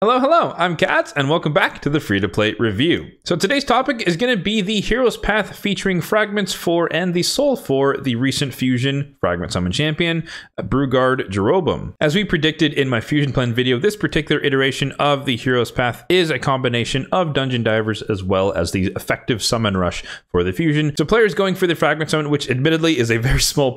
Hello, hello, I'm Kads, and welcome back to the Free to Play review. So today's topic is going to be the Hero's Path featuring Fragments for and the Soul for the recent Fusion Fragment Summon Champion, Brugard Jeroboam. As we predicted in my Fusion Plan video, this particular iteration of the Hero's Path is a combination of Dungeon Divers as well as the effective Summon Rush for the Fusion. So players going for the Fragment Summon, which admittedly is a very small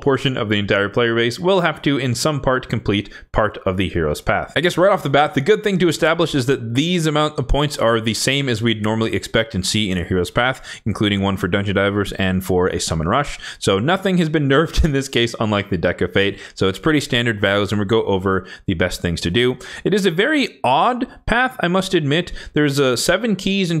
portion of the entire player base, will have to in some part complete part of the Hero's Path. I guess right off the bat, the good thing to establish established is that these amount of points are the same as we'd normally expect and see in a hero's path, including one for dungeon divers and for a summon rush. So nothing has been nerfed in this case, unlike the Deck of Fate. So it's pretty standard values, and we'll go over the best things to do. It is a very odd path, I must admit. There's uh, seven keys in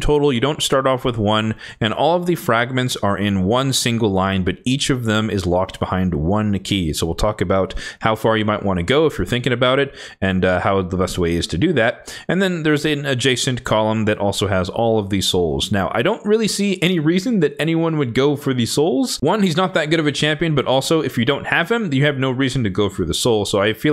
total. You don't start off with one, and all of the fragments are in one single line, but each of them is locked behind one key. So we'll talk about how far you might want to go if you're thinking about it, and uh, how the best way is to do that. And then there's an adjacent column that also has all of these souls. Now, I don't really see any reason that anyone would go for the souls. One, he's not that good of a champion, but also if you don't have him, you have no reason to go for the soul. So I feel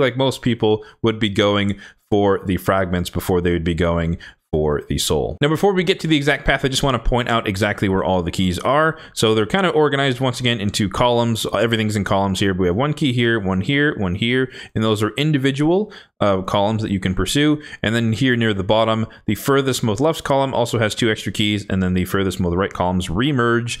like most people would be going for the fragments before they would be going for the soul. Now, before we get to the exact path, I just want to point out exactly where all the keys are. So they're kind of organized once again into columns. Everything's in columns here. We have one key here, one here, one here, and those are individual uh, columns that you can pursue. And then here near the bottom, the furthest most left column also has two extra keys, and then the furthest most right columns remerge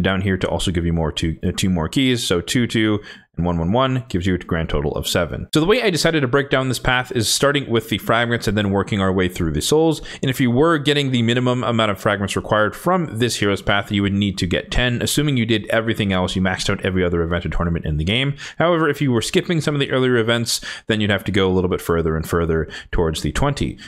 down here to also give you more two uh, two more keys. So two two and 111 gives you a grand total of 7. So the way I decided to break down this path is starting with the fragments and then working our way through the souls. And if you were getting the minimum amount of fragments required from this hero's path, you would need to get 10, assuming you did everything else, you maxed out every other event or tournament in the game. However, if you were skipping some of the earlier events, then you'd have to go a little bit further and further towards the 20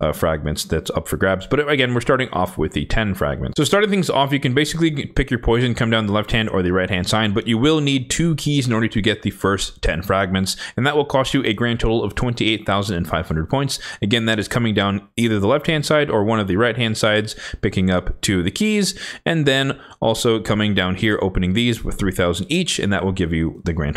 uh, fragments that's up for grabs. But again, we're starting off with the 10 fragments. So starting things off, you can basically pick your poison, come down the left hand or the right hand side, but you will need two keys in order to get the first 10 fragments, and that will cost you a grand total of 28,500 points. Again, that is coming down either the left-hand side or one of the right-hand sides, picking up two of the keys, and then also coming down here, opening these with 3,000 each, and that will give you the grand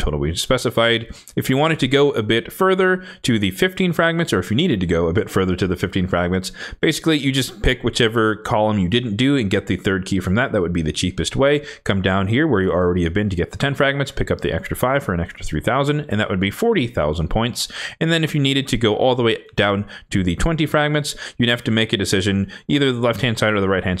total we specified. If you wanted to go a bit further to the 15 fragments, or if you needed to go a bit further to the 15 fragments, basically you just pick whichever column you didn't do and get the third key from that. That would be the cheapest way. Come down here where you already have been to get the 10 fragments, pick up the extra 5 for an extra 3,000, and that would be 40,000 points. And then if you needed to go all the way down to the 20 fragments, you'd have to make a decision, either the left-hand side or the right-hand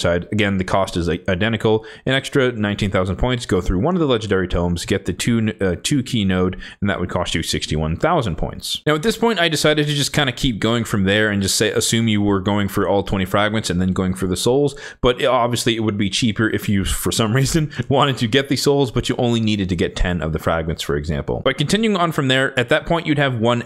side. Again, the cost is identical. An extra 19,000 points, go through one of the legendary tomes, get the two, uh, two key node, and that would cost you 61,000 points. Now at this point, I decided to just kind of keep going from there and just say, assume you were going for all 20 fragments and then going for the souls. But obviously it would be cheaper if you, for some reason, wanted to get the souls, but you only needed to get 10 of the fragments, for example. But continuing on from there, at that point you'd have one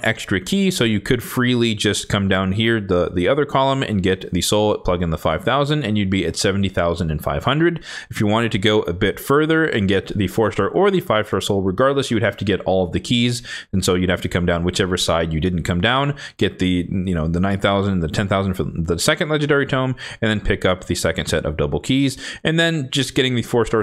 extra key, so you could freely just come down here, the, the other column, and get the soul, plug in the 5,000, and you'd be at 70,500. If you wanted to go a bit further and get the 4-star or the 5-star soul, regardless, you would have to get all of the keys, and so you'd have to come down whichever side you didn't come down, get the, you know, the 9,000, the 10,000 for the second legendary tome, and then pick up the second set of double keys, and then just getting the 4-star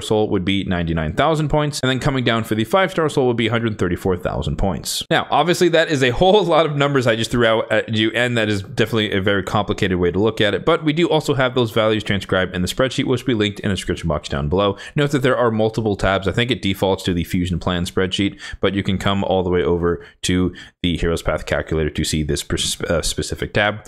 soul would be 99,000 points, and then coming down for the 5-star soul would be 130 34,000 points. Now, obviously, that is a whole lot of numbers I just threw out at you, and that is definitely a very complicated way to look at it. But we do also have those values transcribed in the spreadsheet, which we linked in the description box down below. Note that there are multiple tabs. I think it defaults to the Fusion Plan spreadsheet, but you can come all the way over to the Heroes Path calculator to see this uh, specific tab.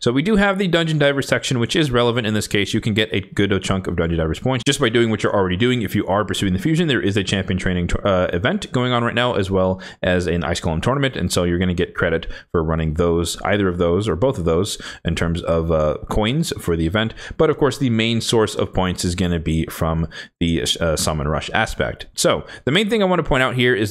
So we do have the Dungeon Diver section, which is relevant in this case. You can get a good chunk of Dungeon Divers points just by doing what you're already doing. If you are pursuing the Fusion, there is a champion training uh, event going on right now, as well as an Ice Golem tournament. And so you're going to get credit for running those, either of those or both of those in terms of uh, coins for the event. But of course, the main source of points is going to be from the uh, summon rush aspect. So the main thing I want to point out here is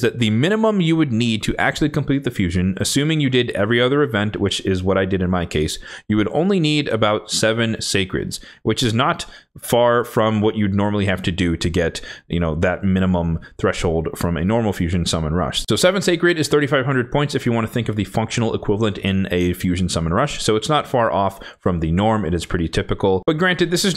that the minimum you would need to actually complete the fusion, assuming you did every other event, which is what I did in my case, you would only need about seven sacreds, which is not far from what you'd normally have to do to get, you know, that minimum threshold from a normal fusion summon Summon Rush. So 7 Sacred is 3,500 points if you want to think of the functional equivalent in a Fusion Summon Rush. So it's not far off from the norm. It is pretty typical. But granted, this is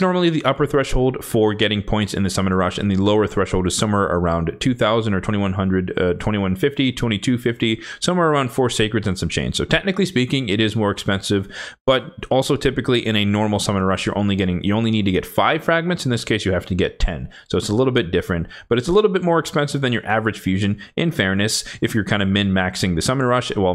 normally the upper threshold for getting points in the Summon Rush, and the lower threshold is somewhere around 2,000 or 2,100, uh, 2,150, 2,250, somewhere around 4 Sacreds and some chains. So technically speaking, it is more expensive, but also typically in a normal Summon Rush, you're only getting, you only need to get 5 fragments. In this case, you have to get 10. So it's a little bit different, but it's a little bit more expensive than your average Fusion, in fairness, if you're kind of min-maxing the Summon Rush while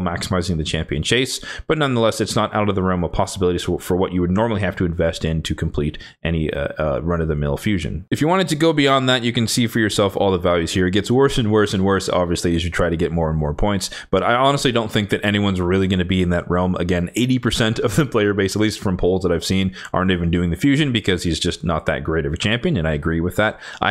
maximizing the Champion Chase, but nonetheless, it's not out of the realm of possibilities for, what you would normally have to invest in to complete any uh, uh, run-of-the-mill Fusion. If you wanted to go beyond that, you can see for yourself all the values here. It gets worse and worse and worse, obviously, as you try to get more and more points, but I honestly don't think that anyone's really going to be in that realm. Again, 80% of the player base, at least from polls that I've seen, aren't even doing the Fusion because he's just not that great of a champion, and I agree with that. I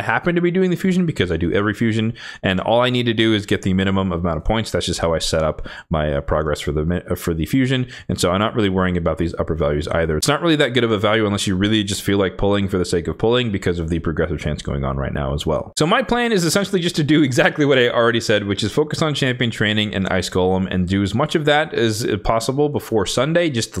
happen to be doing the Fusion because I do every Fusion, and all I need to do is get the minimum amount of points. That's just how I set up my uh, progress for the uh, for the Fusion, and so I'm not really worrying about these upper values either. It's not really that good of a value unless you really just feel like pulling for the sake of pulling because of the progressive chance going on right now as well. So my plan is essentially just to do exactly what I already said, which is focus on champion training and Ice Golem and do as much of that as possible before Sunday, just the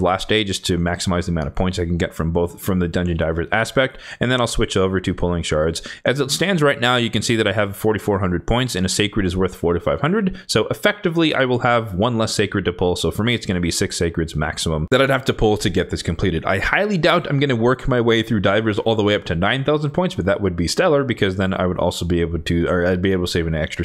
last day, just to maximize the amount of points I can get from both from the Dungeon Divers aspect, and then I'll switch over to pulling shards. As it stands right now, you can see that I have 4,400 points and a Sacred is worth 4,500. So effectively, I will have one less Sacred to pull. So for me, it's going to be six Sacreds maximum that I'd have to pull to get this completed. I highly doubt I'm going to work my way through Divers all the way up to 9,000 points, but that would be stellar because then I would also be able to, or I'd be able to save an extra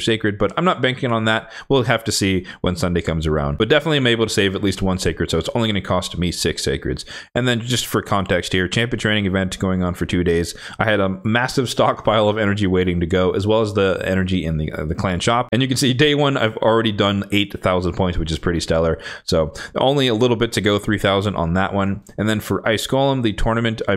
Sacred, but I'm not banking on that. We'll have to see when Sunday comes around. But definitely I'm able to save at least one Sacred, so it's only going to cost me six Sacreds. And then just for context here, Champion Training event going on for two days. I had a massive stockpile of energy waiting to go, as well as the energy in the, uh, the clan shop. And you can see day one, I've already done 8,000 points, which is pretty stellar. So only a little bit to go, 3,000 on that one. And then for Ice Golem, the tournament, I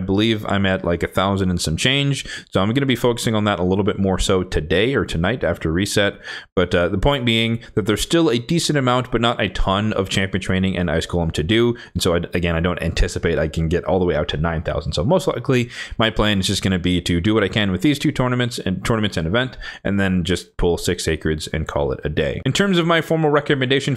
believe I'm at like a thousand and some change. So I'm going to be focusing on that a little bit more so today or tonight after reset. But uh, the point being that there's still a decent amount, but not a ton of champion training and Ice Golem to do. And so I, again, I don't anticipate I can get all the way out to 9,000. So most likely my plan is just going to be to do what I can with these two tournaments and tournaments and event, and then just pull six sacreds and call it a day. In terms of my formal recommendation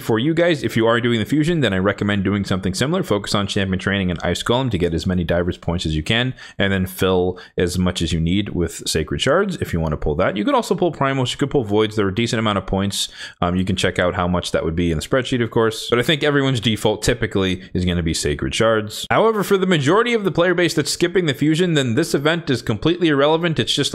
for you guys, if you are doing the fusion, then I recommend doing something similar. Focus on champion training and ice golem to get as many divers points as you can, and then fill as much as you need with sacred shards if you want to pull that. You could also pull primals, you could pull voids. There are a decent amount of points. Um, you can check out how much that would be in the spreadsheet, of course. But I think everyone's default typically is going to be sacred shards. However, for the majority of the player base that's skipping the fusion, then this event is completely irrelevant. It's just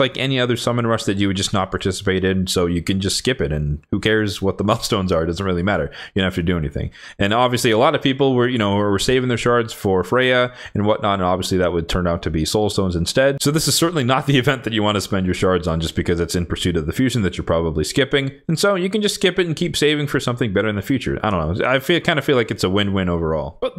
like any other summon rush that you would just not participate in. So you can just skip it, and who cares what the milestones are? It doesn't really matter. You don't have to do anything. And obviously, a lot of people were, you know, were saving their shards for Freya and whatnot. And obviously, that would turn out to be soul stones instead. So this is certainly not the event that you want to spend your shards on, just because it's in pursuit of the fusion that you're probably skipping. And so you can just skip it and keep saving for something better in the future. I don't know. I feel kind of feel like it's a win-win overall. But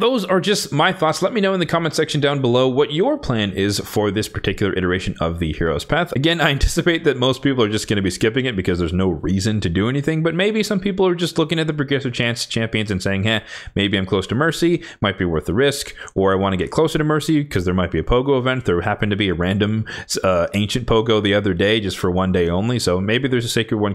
those are just my thoughts. Let me know in the comment section down below what your plan is for this particular iteration of the Hero's Path. Again, I anticipate that most people are just going to be skipping it because there's no reason to do anything, but maybe some people are just looking at the progressive chance champions and saying, hey, maybe I'm close to Mercy, might be worth the risk, or I want to get closer to Mercy because there might be a Pogo event. There happened to be a random uh, ancient Pogo the other day just for one day only, so maybe there's a sacred one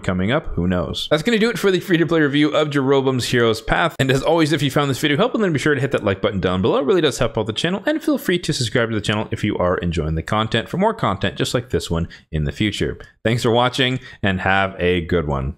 coming up. Who knows? That's going to do it for the free-to-play review of Jeroboam's Hero's Path. And as always, if you found this video helpful, then be sure to hit that like button down below. It really does help out the channel. And feel free to subscribe to the channel if you are enjoying the content for more content just like this one in the future. Thanks for watching and have a good one.